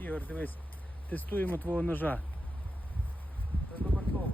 Ігор, дивись, тестуємо твого ножа. Це до бортового.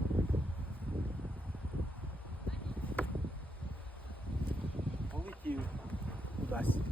Полетів кудись.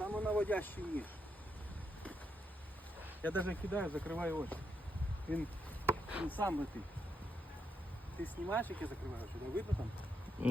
Самонаводящий ніж. Я навіть кидаю, закриваю очі. Він, він сам летить. Ти знімаєш, як я закриваю очі? Не видно там?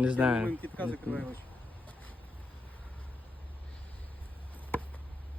Не Я знаю. думаю, кітка закриває очі.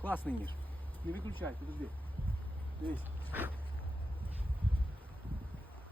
Класний ніж. Не виключай, подожди. Дивись.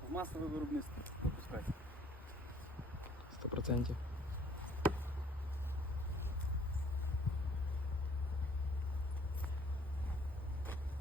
В масове виробництво випускається. Сто процентів.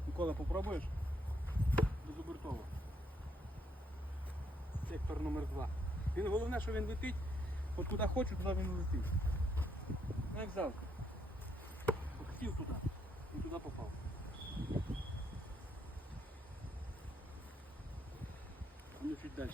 Микола, попробуєш? Безобертово. Сектор номер 2. Він головне, що він летить. От куди хочу, туди він летить. Ну як завжди. Хотів туди. І туди попав. Ну чуть далі.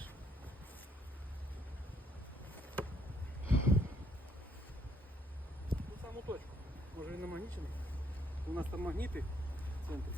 Ту саму точку. Може він намагнічений? У нас там магніти в центрі.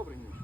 Добре, ні.